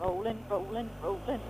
rolling, rolling, rolling.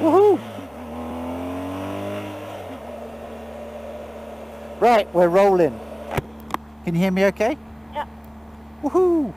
Woohoo! Right, we're rolling. Can you hear me okay? Yeah. Woohoo!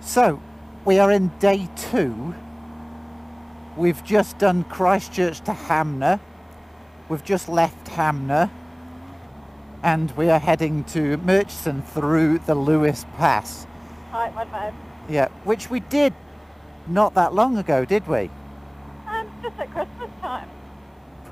So, we are in day two. We've just done Christchurch to Hanmer. We've just left Hanmer. And we are heading to Murchison through the Lewis Pass. Right, one five. Yeah, which we did not that long ago, did we? Um, just at Christmas time.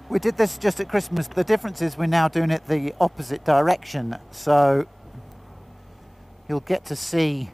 We did this just at Christmas. The difference is we're now doing it the opposite direction. So you'll get to see.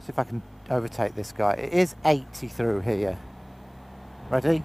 See if I can overtake this guy. It is 80 through here. Ready?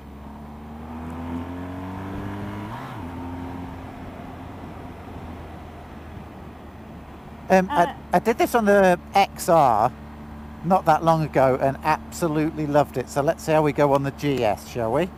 Um, I, Uh, I did this on the XR not that long ago and absolutely loved it. So let's see how we go on the GS, shall we?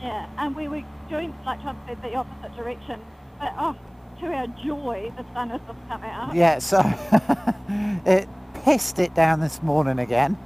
Yeah, and we were doing, like Tom said, the opposite direction. But oh, to our joy, the sun has just come out. Yeah, so it pissed it down this morning again.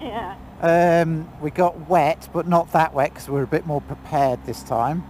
Yeah. Um, we got wet, but not that wet because we were a bit more prepared this time.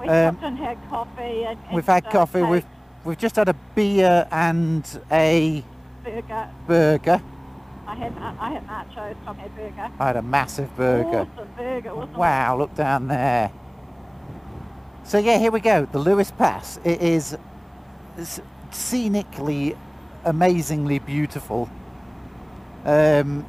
We Um, had coffee. And, and We've had coffee. We've cake, we've just had a beer and a burger. burger. I had I had nachos. Tom had burger. I had a massive burger. Awesome burger. Awesome. Wow, look down there. So yeah, here we go. The Lewis Pass. It is scenically, amazingly beautiful. Um,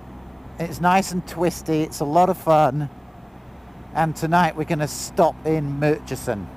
it's nice and twisty. It's a lot of fun. And tonight we're going to stop in Murchison.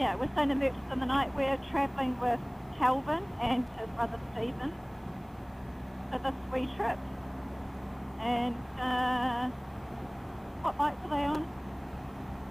Yeah, we're staying in Murchison the night. We're travelling with Calvin and his brother Stephen for this wee trip. And uh, what bikes are they on?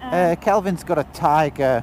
Um, Uh, Calvin's got a Tiger,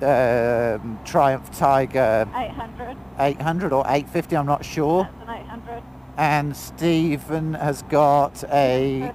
um, Triumph Tiger 800. 800 or 850, I'm not sure. That's an 800. And Stephen has got a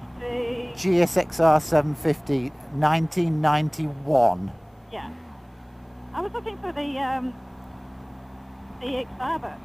GSXR 750 1991. Yeah. I was looking for the um, the XR, but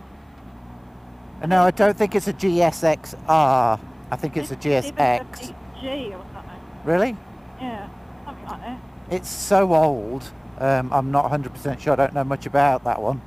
Uh, No, I don't think it's a GSXR. I think it's a GSX. 750G or something. Really? Yeah, something like that. It's so old. Um, I'm not 100% sure. I don't know much about that one.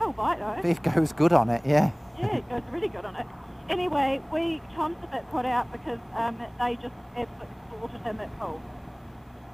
Cool bike though. But it goes good on it, yeah. Yeah, it goes really good on it. Anyway, we Tom's a bit put out because um, they just absolutely slaughtered him at pool.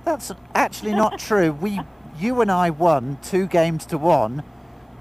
That's actually not true. We, you and I won two games to one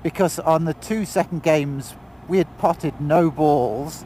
because on the two second games we had potted no balls.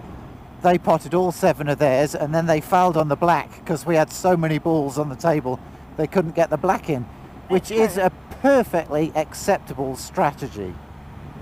They potted all seven of theirs and then they fouled on the black because we had so many balls on the table they couldn't get the black in, which is a perfectly acceptable strategy.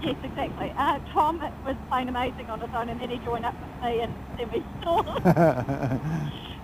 Yes, exactly. Uh, Tom was playing amazing on his own, and then he joined up with me, and then we saw.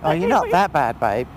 oh, you're not that bad, babe.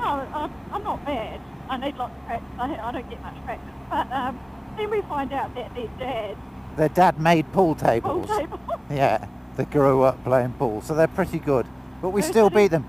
oh, I'm, I'm not bad. I need lots of practice. I, I don't get much practice. But um, then we find out that their dad Their dad made pool tables. pool tables. Yeah, they grew up playing pool, so they're pretty good. But we They're still beat them.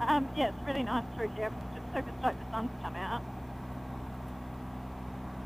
um, yeah, it's really nice through here. Just super stoked the sun's come out.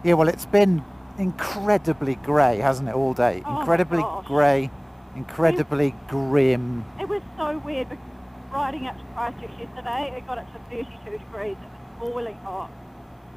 Yeah, well, it's been incredibly grey, hasn't it, all day? Oh incredibly grey, incredibly grim. It was so weird because riding up to Christchurch yesterday, it got up to 32 degrees. Boiling hot.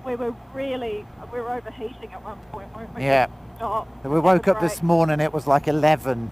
We were really, we were overheating at one point. weren't we? Yeah. Stop. We woke up this morning, it was like 11.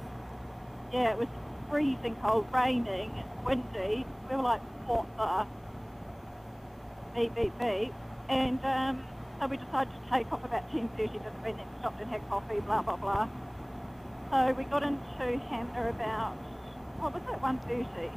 Yeah, it was freezing cold, raining, windy. We were like, what the? Beep, beep, beep. And um, so we decided to take off about 10.30, just went and stopped and had coffee, blah, blah, blah. So we got into Hanmer about, what was it, 1.30?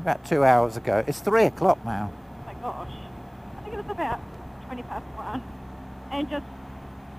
About two hours ago. It's three o'clock now. Oh my gosh. It was about 20 past one. And just,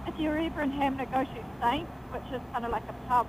if you're ever in Hanmer, go to Saints, which is kind of like a pub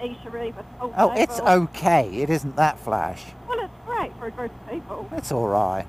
eatery with pool Oh, it's okay. It isn't that flash. Well, it's great for a group of people. It's all right.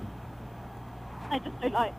They just do like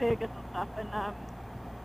burgers and stuff and um,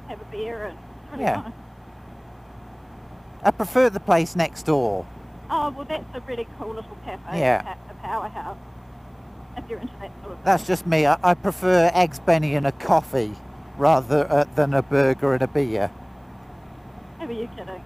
have a beer and it's really Yeah. nice. I prefer the place next door. Oh, well, that's a really cool little cafe, Yeah. a powerhouse, That's just me. I, I prefer eggs Benny and a coffee rather uh, than a burger and a beer. Who are you kidding?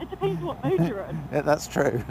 it depends what mood you're in. Yeah, that's true.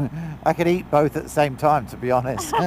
I could eat both at the same time, to be honest.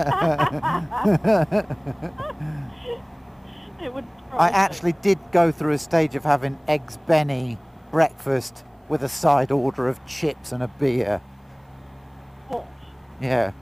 It would. I actually did go through a stage of having eggs Benny breakfast with a side order of chips and a beer. What? Yeah,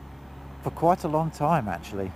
for quite a long time actually.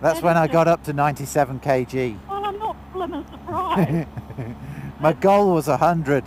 That's when I got up to 97 kg. Well, I'm not blimmin' surprised. My goal was 100.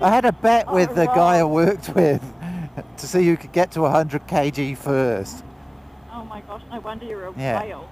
I had a bet Oh, with the guy I worked with to see who could get to 100 kg first. oh my gosh, no wonder you're a Yeah. whale.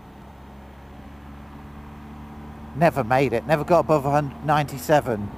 Never made it. Never got above 197.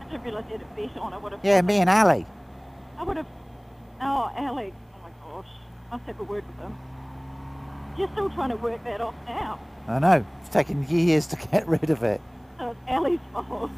I didn't realise you had a bet on. I would have. Yeah, me and Ali. I would have. Oh, Alex. Must have a word with them. You're still trying to work that off now. I know. It's taken years to get rid of it. So it's Ali's fault.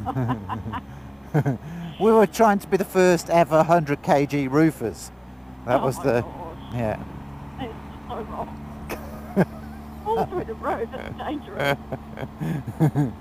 we were trying to be the first ever 100 kg roofers. That Oh was the gosh. yeah. That's so wrong. All through the road, it's dangerous.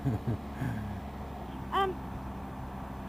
um,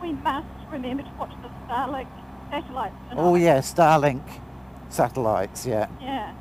we must remember to watch the Starlink satellites tonight. Oh yeah, Starlink satellites. Yeah. Yeah.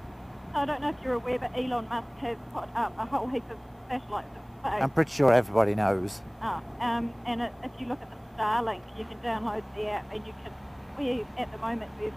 I don't know if you're aware, but Elon Musk has put up a whole heap of satellites in space. I'm pretty sure everybody knows. Oh, um, and it, if you look at the Starlink, you can download the app and you can, we at the moment, we're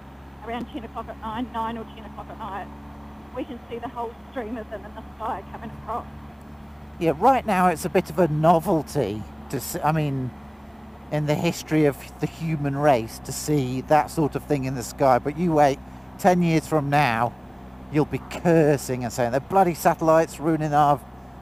around 10 o'clock at night, 9 or 10 o'clock at night, we can see the whole stream of them in the sky coming across. Yeah, right now it's a bit of a novelty to see, I mean, in the history of the human race to see that sort of thing in the sky. But you wait, 10 years from now, you'll be cursing and saying, the bloody satellites ruining our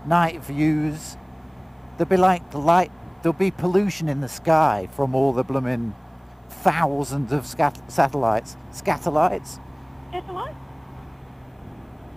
night views. There'll be like light, there'll be pollution in the sky from all the blooming thousands of scat- satellites. Scatterlights?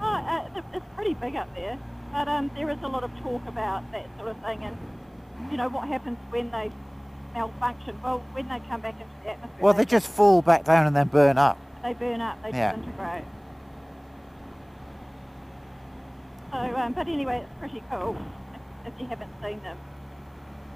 Oh, uh, it's pretty big up there, but um, there is a lot of talk about that sort of thing and, you know, what happens when they malfunction. Well, when they come back into the atmosphere, Well, they just fall back down and then burn up. They burn up, they Yeah. disintegrate. So, um, but anyway, it's pretty cool if, if you haven't seen them.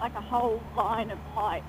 Like a whole line of light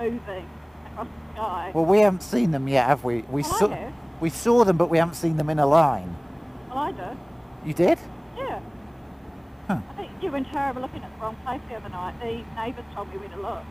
moving across the sky. Well, we haven't seen them yet, have we? We Well, saw we saw them, but we haven't seen them in a line. Well, I do. You did? Yeah. Huh. I think you and Tara were looking at the wrong place the other night. The neighbours told me where to look.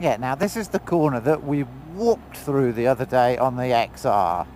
Yeah. Now this is the corner that we walked through the other day on the XR.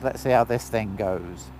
Let's see how this thing goes.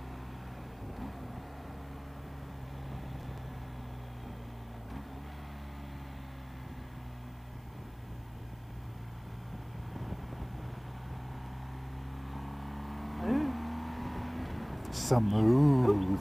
Smooth.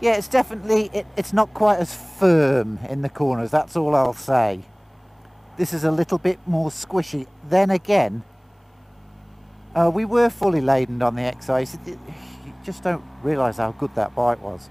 Yeah, it's definitely it, it's not quite as firm in the corners. That's all I'll say. This is a little bit more squishy. Then again, uh, we were fully laden on the XR. so You just don't realise how good that bike was.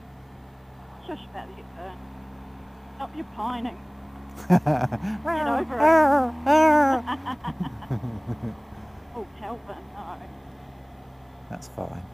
Shush it, uh, Stop your pining. Get over it. Oh, Calvin, no. That's fine.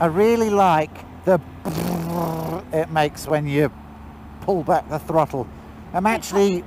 I really like the it makes when you pull back the throttle. I'm actually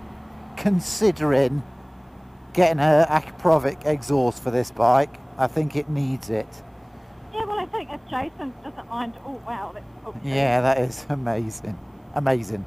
considering getting a Akrapovic exhaust for this bike. I think it needs it. Yeah, well, I think if Jason doesn't mind, oh wow, that's cool. Yeah, that is amazing. Amazing.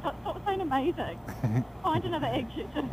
Stop, stop saying amazing. Find another adjective.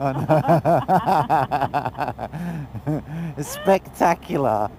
it's spectacular.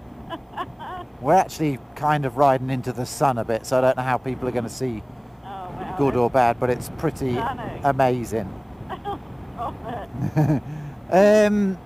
We're actually kind of riding into the sun a bit, so I don't know how people are going to see oh wow. good or bad, but it's pretty Stunning. amazing. Um,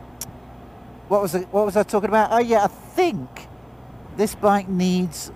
what was it, what was I talking about? Oh yeah, I think this bike needs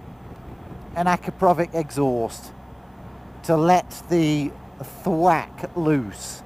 an Akrapovic exhaust to let the thwack loose.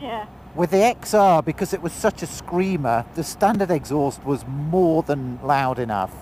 Yeah. With the XR, because it was such a screamer, the standard exhaust was more than loud enough.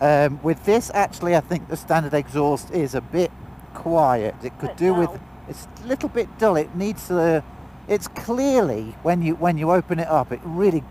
Um, with this, actually, I think the standard exhaust is a bit quiet. It could do with it's a little bit dull. It needs to. It's clearly when you when you open it up, it really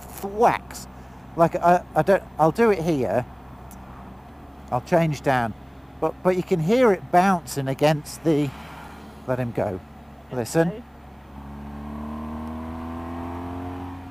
thwacks. Like I, I don't. I'll do it here. I'll change down. but but you can hear it bouncing against the. Let him go. Listen.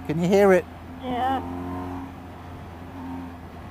Can you hear it? Yeah.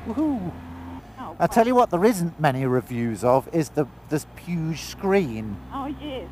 Woohoo! Oh, I tell you what, there isn't many reviews of is the this huge screen. Oh, yes.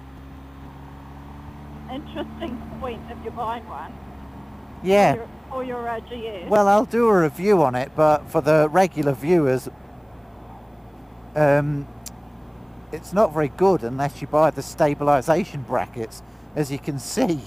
Interesting point if you're buying one. Yeah. For your, for your Well, I'll do a review on it, but for the regular viewers, um, it's not very good unless you buy the stabilisation brackets. As you can see,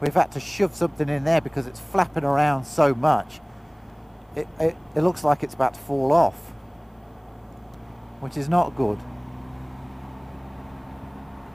we've had to shove something in there because it's flapping around so much. It, it, it looks like it's about to fall off, which is not good.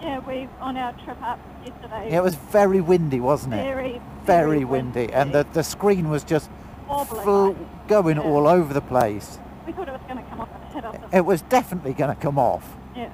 yeah, we on our trip up yesterday. It was very windy, wasn't it? very, Very windy, and the, the screen was just like, going yeah. all over the place. We thought it was going to come up and hit us. It was definitely going to come off. yeah.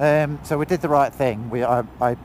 Um, so we did the right thing. We, I, I,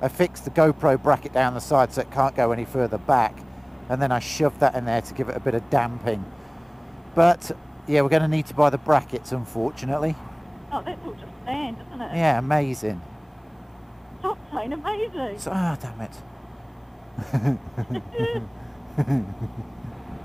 I fixed the GoPro bracket down the side so it can't go any further back, and then I shoved that in there to give it a bit of damping. But yeah, we're going to need to buy the brackets, unfortunately. Oh, that's all just sand, isn't it? Yeah, amazing. Stop saying amazing. So, ah, damn it.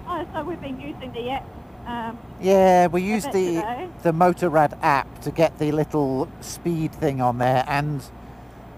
oh, so we've been using the app. Um, Yeah, we used the today. the Motorrad app to get the little speed thing on there, and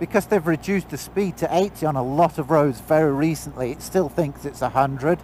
because they've reduced the speed to 80 on a lot of roads very recently, it still thinks it's 100.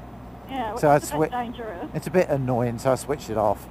Yeah, which So I is a bit dangerous. It's a bit annoying, so I switched it off.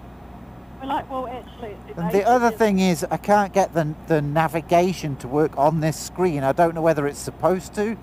We're like, well, actually, And the other thing is, I can't get the, the navigation to work on this screen. I don't know whether it's supposed to.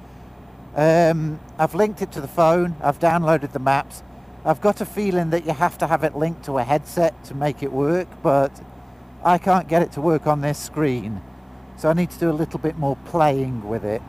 Um, I've linked it to the phone. I've downloaded the maps. I've got a feeling that you have to have it linked to a headset to make it work, but I can't get it to work on this screen. So I need to do a little bit more playing with it.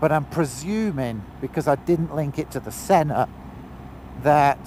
But I'm presuming, because I didn't link it to the Sena, that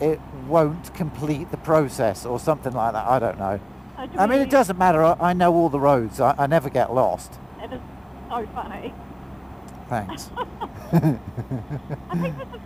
it won't complete the process or something like that. I don't know. Do I mean, it doesn't matter. I I know all the roads. I, I never get lost. It is so funny. Thanks. I think this is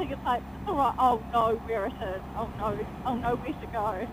thing. It's like, it's all right, I'll know where it is. I'll know, I'll know where to go.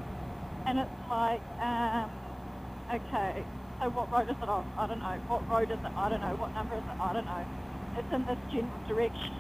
And it's like, um, okay, so what road is it on? I don't know. What road is it? I don't know. What number is it? I don't know. It's in this general direction.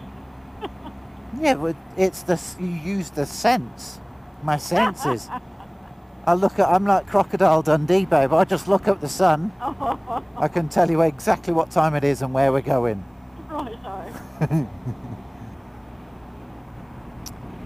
yeah, but it's the s- you use the sense, my senses. I look at. I'm like crocodile Dundee, babe. I just look up the sun. Oh, I can tell you exactly what time it is and where we're going. right.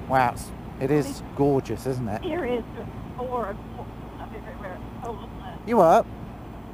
Wow, it's- gorgeous, isn't it? Areas to explore and walk and stuff everywhere. It's it? You up?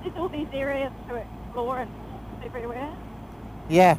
There's all these areas to explore and everywhere. Yeah.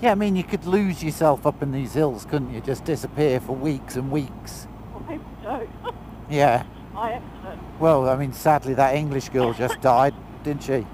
Yeah, I mean, you could lose yourself up in these hills, couldn't you? Just disappear for weeks and weeks. Well, people do. Yeah. By accident. Well, I mean, sadly, that English girl just died, didn't she?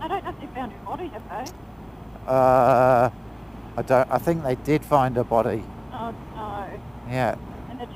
I don't know if they found her body, have they? Uh, I don't. I think they did find her body. Oh, no. Yeah.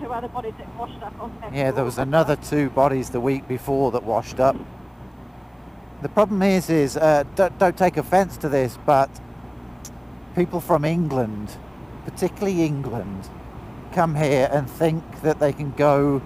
Two other bodies that washed up on back Yeah, there was another two bodies the week before that washed up. The problem is, is uh, don't, don't take offence to this, but people from England, particularly England, come here and think that they can go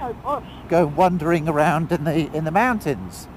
Go go wandering around in the in the mountains.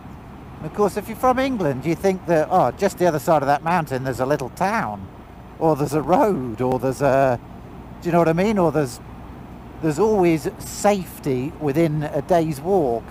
And of course, if you're from England, you think that oh, just the other side of that mountain, there's a little town, or there's a road, or there's a, do you know what I mean? Or there's there's always safety within a day's walk.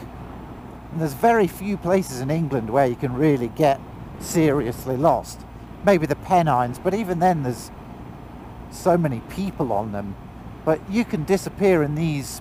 And there's very few places in England where you can really get seriously lost. Maybe the Pennines, but even then, there's so many people on them. But you can disappear in these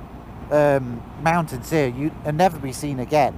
um, mountains here you and never be seen again.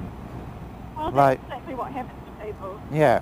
Well, that's Right. exactly what happens to people. Yeah,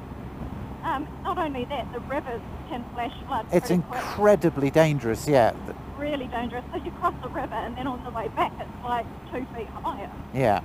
Um, not only that, the rivers can flash flood it's pretty quick. incredibly dangerous. Yeah, really dangerous. So you cross the river and then on the way back it's like two feet higher. yeah,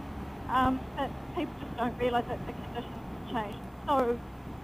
Um, but people just don't realise that the conditions change so,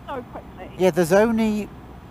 so quickly. yeah. There's only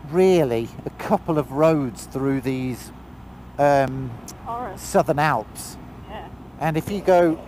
really a couple of roads through these um, southern Alps, yeah. and if you go,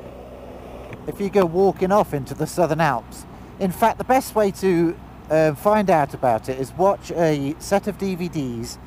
if you go walking off into the southern Alps, in fact, the best way to uh, find out about it is watch a set of DVDs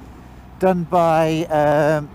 done by um,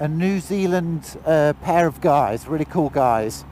a New Zealand uh, pair of guys, really cool guys,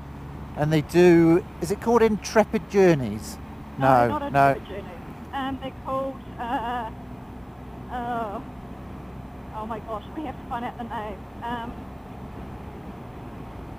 and they do. Is it called Intrepid Journeys? No, no. Trevor Journey. Um, they're called. Uh, oh, oh my gosh, we have to find out the name. Um,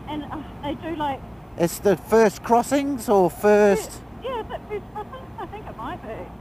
and uh, they do like. It's the first crossings or first. Yeah, is it First Crossings? I think it might be.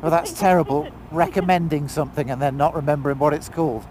Well, that's terrible. Recommending something and then not remembering what it's called.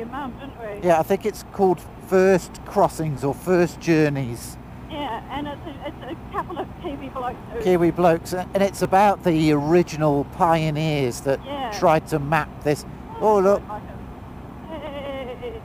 We sent your mum, didn't we? Yeah, I think it's called First Crossings or First Journeys. Yeah, and it's a, it's a couple of Kiwi blokes who. Kiwi blokes, and it's about the original pioneers that Yeah. tried to map this. Oh, look, Like. Hey.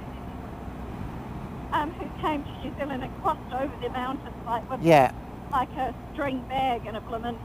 Um, who came to New Zealand and crossed over the mountains like with yeah, like a string bag and a blooming.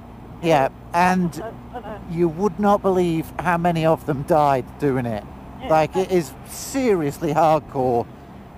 yeah, and with a- with a- you would not believe how many of them died doing it. Like it is seriously hardcore.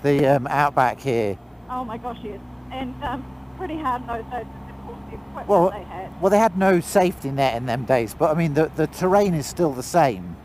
The um, outback here. Oh my gosh, yes. And um, pretty hard in those days because of course the Well, they had. well, they had no safety net in them days, but I mean the the terrain is still the same.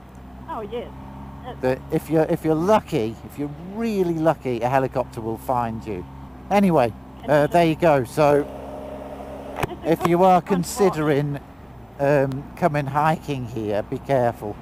Oh yes. It's, that if you're if you're lucky, if you're really lucky, a helicopter will find you. Anyway, uh, there you go. So if you are one to watch. considering um, coming hiking here, be careful.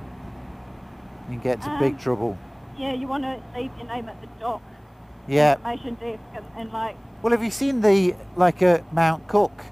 You can get to big Um, trouble. Yeah, you want to leave your name at the dock Yeah. information desk and, and like Well, have you seen the like at Mount Cook?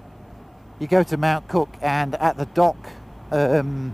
You go to Mount Cook, and at the dock, um,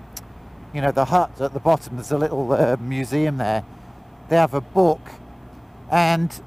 you know, the hut at the bottom. There's a little uh, museum there. They have a book, and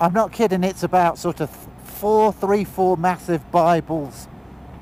I'm not kidding. It's about sort of four, three, four massive Bibles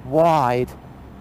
wide,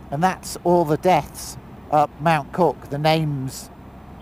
and that's all the deaths up Mount Cook. The names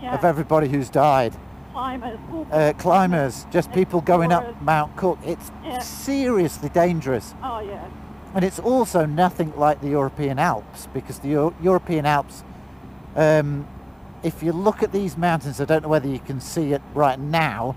yeah, of everybody who's died. climbers. Uh, climbers, just people going up Mount Cook. It's Yeah. seriously dangerous. Oh yeah. And it's also nothing like the European Alps because the Eu- European Alps, um, if you look at these mountains, I don't know whether you can see it right now,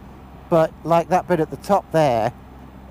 but like that bit at the top there,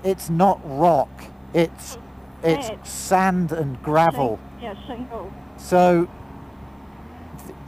it's not rock, it's it's Sand. and gravel. Yeah, shingle. So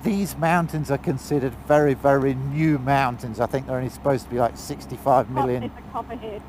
these mountains are considered very, very new mountains. I think they're only supposed to be like 65 million. A copperhead.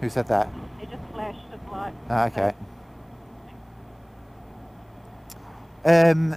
Who said that? It just flashed its light. Ah, okay. Um,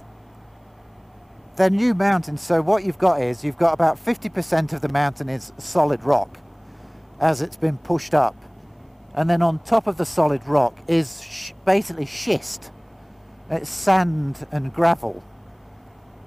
they're new mountains, so what you've got is you've got about 50% of the mountain is solid rock as it's been pushed up. And then on top of the solid rock is sh- basically schist. It's sand and gravel.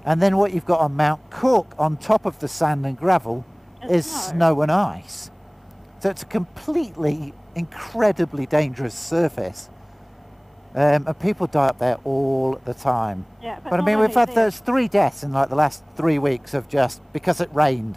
And then what you've got on Mount Cook on top of the sand and gravel is snow. snow and ice. So it's a completely, incredibly dangerous surface. Um, and people die up there all the time. Yeah, but, But I mean, we've had those three deaths in like the last three weeks of just because it rained.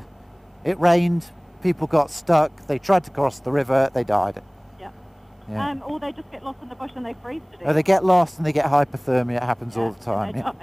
It rained, people got stuck, they tried to cross the river, they died. Yeah. Yeah. Um, or they just get lost in the bush and they freeze to death. Or they get lost and they get hypothermia, it happens all Yeah, the and time.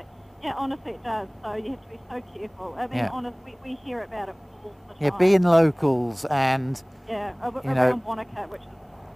Yeah. honestly it does. So you have to be so careful. I mean, Yeah. honest, we, we hear about it all the time. yeah, being locals and yeah, you know- around Wanaka, which is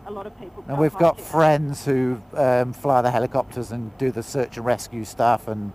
a lot of people. And we've got friends who um, fly the helicopters and do the search and rescue stuff, and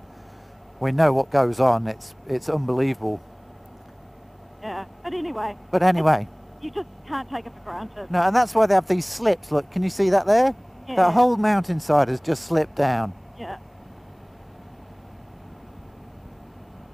we know what goes on. It's it's unbelievable. Yeah, but anyway, But anyway, you just can't take it for granted. no, and that's why they have these slips. Look, can you see that there? Yeah, That whole mountainside has just slipped down. yeah.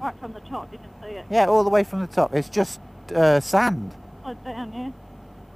Right from the top, you can see it. Yeah, all the way from the top. It's just uh, sand. Slid down, yeah.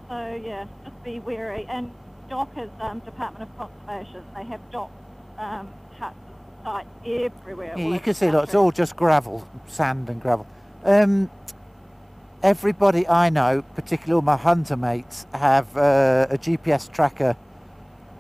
So yeah, just be wary. And DOC is um, Department of Conservation. They have DOC um, huts and sites everywhere. Yeah, you can see, look, it's all just gravel, sand and gravel. Um, everybody I know, particularly all my hunter mates, have uh, a GPS tracker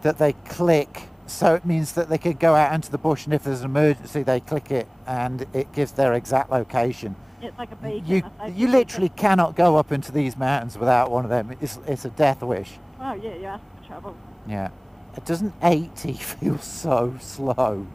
that they click. So it means that they can go out into the bush, and if there's an emergency, they click it, and it gives their exact location. It's like a beacon. You you literally cannot go up into these mountains without one of them. It's it's a death wish. Oh yeah, you ask for trouble. Yeah. It doesn't 80 feel so slow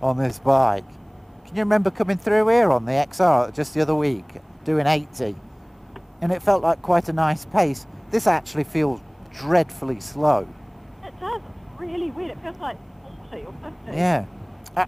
on this bike? Can you remember coming through here on the XR just the other week, doing 80? And it felt like quite a nice pace. This actually feels dreadfully slow. It does. Really weird. It feels like 40 or 50. Yeah.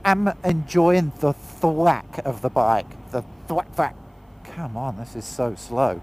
I'm enjoying the thwack of the bike. The thwack thwack. Come on, this is so slow.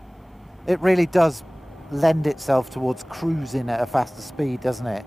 it really does lend itself towards cruising at a faster speed, doesn't it?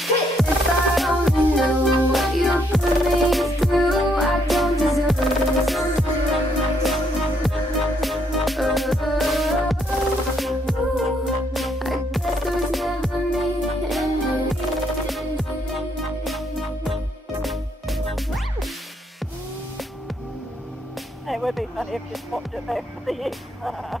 It would be funny if you swapped it back for the XR.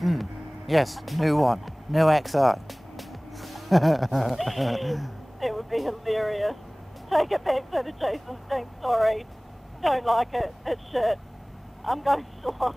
Hmm. Yes, new one. New XR. It would be hilarious. Take it back to the Jason saying sorry. Don't like it. It's shit. I'm going slow.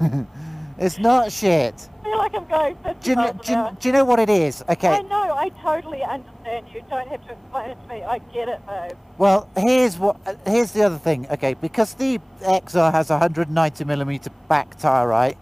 it's not shit. I feel like I'm going 50 Do you, kn- miles do, an you, hour. do you know what it is? Okay. I know. I totally understand you. Don't have to explain it to me. I get it, babe. well, here's what. Here's the other thing. Okay, because the XR has a 190 millimeter back tire, right?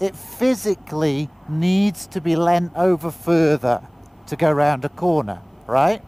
It physically needs to be leant over further to go round a corner, right?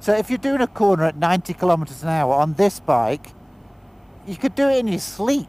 So if you're doing a corner at 90 kilometers an hour on this bike, you could do it in your sleep.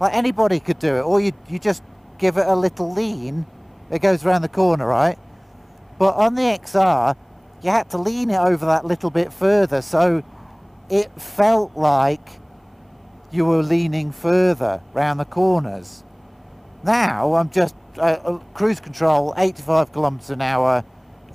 Like anybody could do it, or you you just give it a little lean, it goes around the corner, right? But on the XR, you had to lean it over that little bit further, so it felt like you were leaning further round the corners. Now I'm just uh, uh, cruise control, 85 kilometers an hour.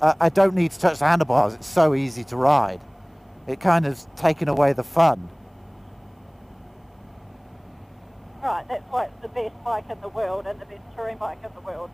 Uh, I don't need to touch the handlebars. It's so easy to ride. It kind of's taken away the fun. Right, that's why it's the best bike in the world and the best touring bike in the world.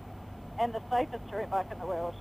And the safest touring bike in the world.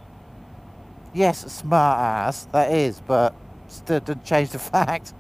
Yes, smart ass, that is, but still doesn't change the fact.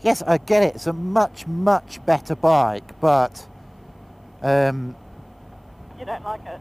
Yes, I get it. It's a much, much better bike, but um, You don't like it.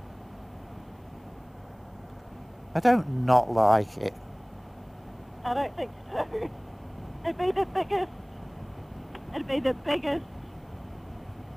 I don't not like it. I don't think so. It'd be the biggest. It'd be the biggest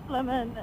lemon.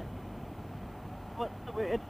What's the word?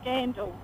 Scandal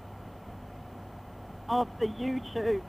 of the YouTube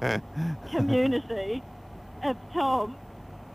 community if Tom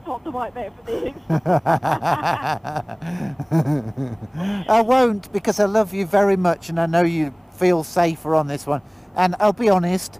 swapped the white back for the I won't because I love you very much and I know you feel safer on this one. And I'll be honest,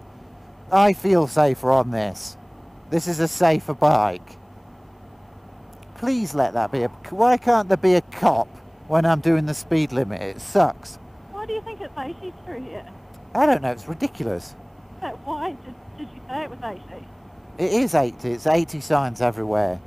I feel safer on this. This is a safer bike. Please let that be a. Why can't there be a cop when I'm doing the speed limit? It sucks. Why do you think it's 80 through here? I don't know, it's ridiculous. But why did, did you say it was 80? It is 80, it's 80 signs everywhere.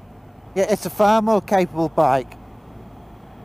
Yeah, it's a far more capable bike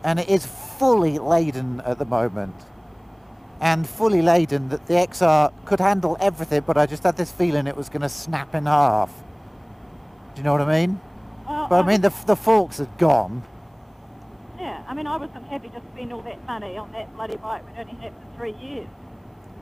and it is fully laden at the moment. And fully laden that the XR could handle everything, but I just had this feeling it was going to snap in half. Do you know what I mean? Well, But I mean, the, the forks had gone. Yeah, I mean, I wasn't happy to spend all that money on that bloody bike when it only had for three years.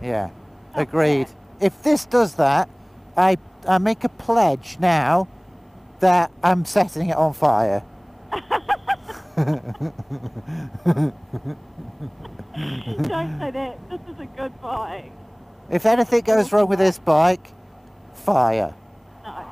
Yeah, That's agreed. bad. If this does that, I, I make a pledge now that I'm setting it on fire. Don't say that. This is a good bike. If anything goes wrong with this bike, fire. No,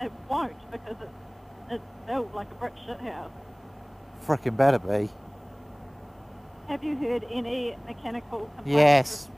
it won't because it's built like a brick shithouse. Frickin' better be. Have you heard any mechanical complaints? Yes.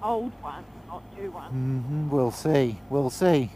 Old ones, not new ones. hmm we'll see. We'll see.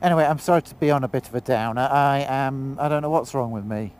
Anyway, I'm sorry to be on a bit of a downer. I am. I don't know what's wrong with me.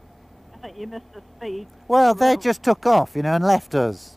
I think you missed the speed. Well, they just took off, you know, and left us,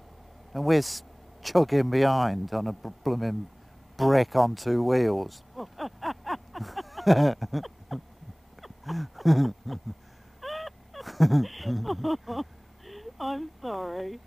and we're chugging behind on a bl- blooming brick on two wheels. I'm sorry.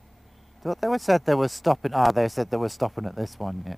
Thought they were said they were stopping. Ah, they said they were stopping at this one. Yeah.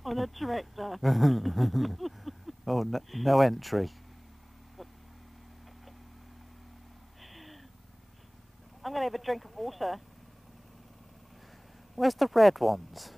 On a tractor. Oh, no, no entry. I'm going to have a drink of water. Where's the red ones?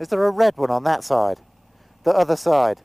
Is there a red one on that side? The other side?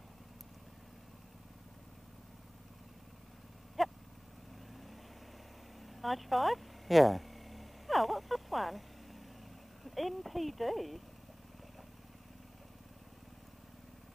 Yep. 95? Yeah. Oh, what's this one? NPD.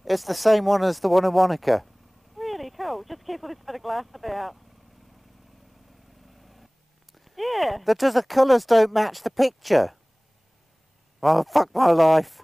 It's the same one as the one in Wanaka. Really cool. Just careful, there's a bit of glass about. Yeah. The, does the colours don't match the picture? Oh, fuck my life.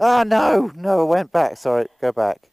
Ah, no, no, it went back. Sorry, go back.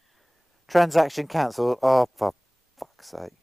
Transaction cancelled. Oh, for fuck's sake.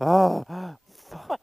oh, fuck,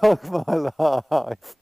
fuck my life.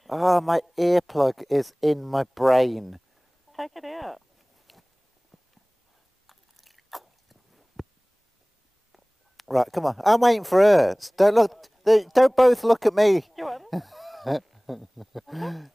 Oh, my earplug is in my brain. Take it out. Right, come on. I'm waiting for her. Don't look. Don't both look at me.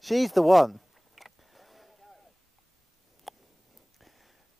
She's the one.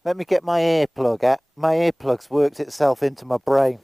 Let me get my earplug out. My earplug's worked itself into my brain.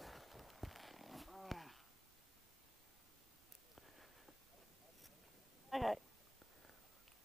Okay.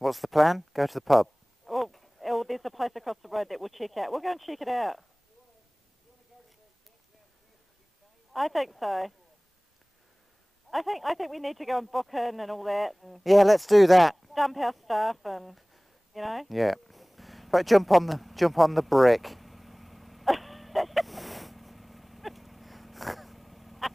What's the plan? Go to the pub. Well, oh, there's a place across the road that we'll check out. We'll go and check it out. I think so. I think I think we need to go and book in and all that and Yeah, let's do that. dump our stuff and you know. Yeah. Right, jump on the jump on the brick.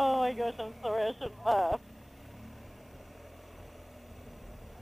Oh my gosh, I'm sorry, I shouldn't laugh.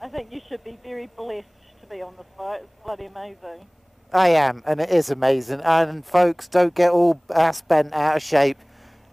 I think you should be very blessed to be on this boat. It's bloody amazing. I am, and it is amazing. And folks, don't get all ass bent out of shape.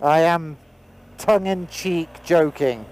I am tongue in cheek joking.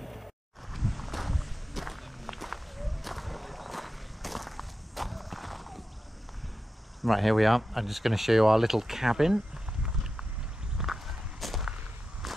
Right, here we are. I'm just going to show you our little cabin.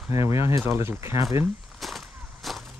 There we are. Here's our little cabin.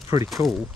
Pretty cool.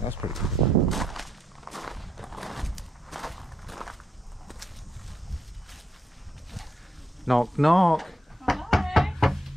That's pretty cool. Knock, knock.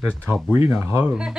There's Tabwina home.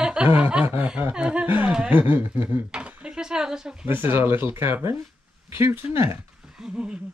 Look at our little this is our little cabin. Cute, isn't it?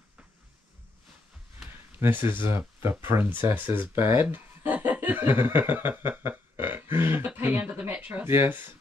this is uh, the princess's bed. The pea under the mattress. Yes.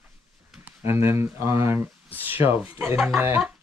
And then I'm shoved in there.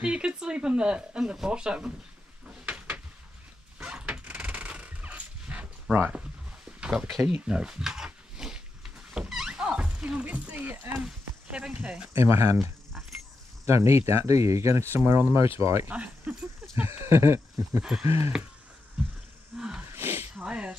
You could sleep in the in the bottom. right. Got the key? No. Oh, hang on, where's the um, cabin key? In my hand. Don't need that, do you? You're going somewhere on the motorbike. Tired.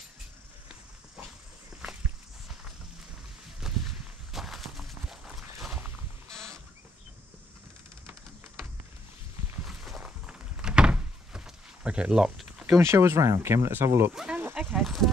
Okay, locked. Go and show us round, Kim. Let's have a look. Um, okay, so.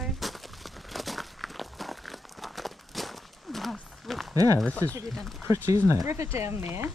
Oh, Yeah, this is pretty isn't it? river down there.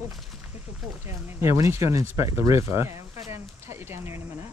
Oh, we could walk down there. Yeah, we need to go and inspect the river. Yeah, we'll go down, take you down there in a minute.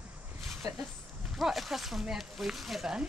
But this, right across from we cabin.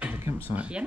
The campsite. Hier.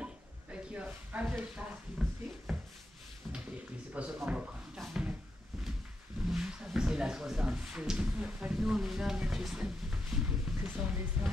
Fait qu'il y a un de l'espace qui est ici. Mais c'est pas ça qu'on va prendre. C'est la 66. Fait que nous, on est là, on juste C'est son dessin.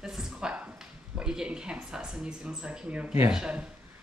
This is quite what you get in campsites in New Zealand, so communal Yeah.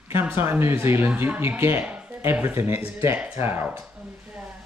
Campsite in New Zealand, you, you get everything. It's decked out.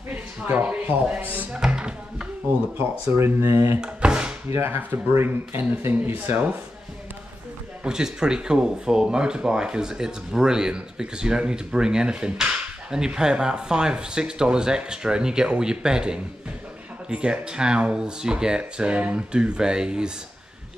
Really You've tidy, got pots. All the pots are in there. You don't have to bring anything yourself, which is pretty cool for motorbikers. It's brilliant because you don't need to bring anything. And you pay about five, six dollars extra, and you get all your bedding. You get towels, you get um, duvets,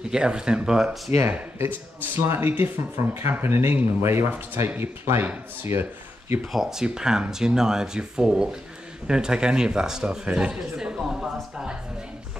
you get everything. But yeah, it's slightly different from camping in England, where you have to take your plates, your your pots, your pans, your knives, your fork. You don't take any of that stuff here. Je veux pas qu'on passe par.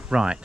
Right.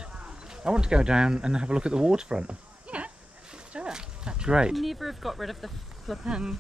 I want to go down and have a look at the waterfront. Yeah, let's do it. But Great. Never have got rid of the flippin'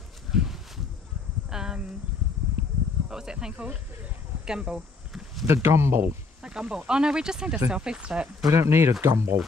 um, what was that thing called? Gimbal. The gumball. A gimbal. Oh no, we just need a selfie stick. We don't need a gumball.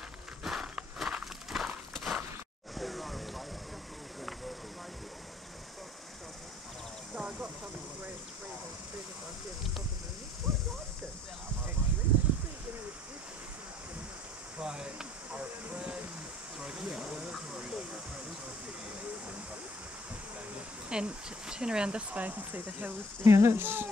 And t- turn around this way, can see the hills. Yeah, let's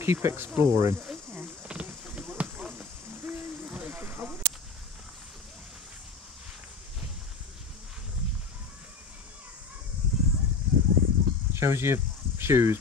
keep exploring. Show us your shoes.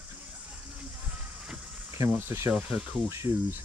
Kim wants to show off her cool shoes.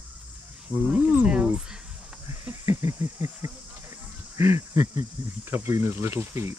Ooh. Tabrina's little feet.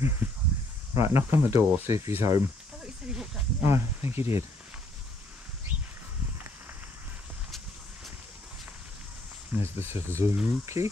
right, knock on the door, see if he's home. I thought you said he walked up. Oh, I think he did. There's the Suzuki.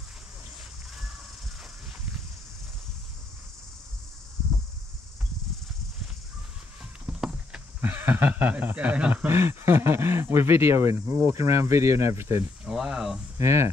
We're videoing. We're walking around videoing everything. Wow. Yeah.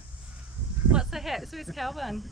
What's the hat? So where's Calvin?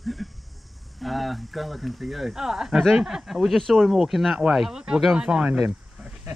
Uh, gone looking for you. Oh, Has he? Oh, we just saw him walking that way. I will we'll go and find find him.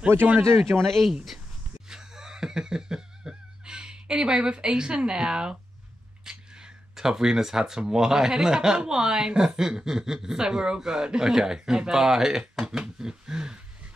What do you want to do? Do you want to eat? anyway, we've eaten now. Tavrina's had some I had a wine. couple of wines, so we're all good. okay. Okay, Bye. Do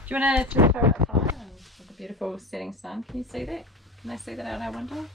you want to just show outside and with the beautiful setting sun? Can you see that? Can they see that out our window?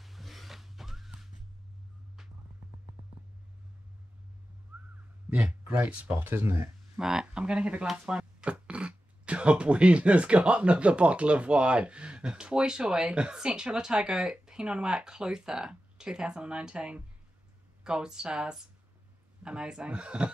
Yeah, great spot, isn't it? Right, I'm going to have a glass of wine. Dubweener's got another bottle of wine. Toy Shoy Central Otago Pinot Noir Clutha 2019. Gold stars. Amazing.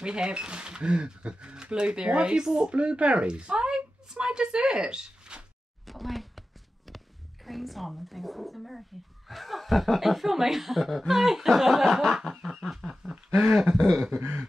we have blueberries. Why have you bought blueberries? I, it's my dessert. Put my creams on and things. There's a mirror here. Are you filming? Hi.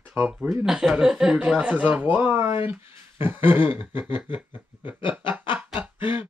Dubweener's had a few glasses of wine.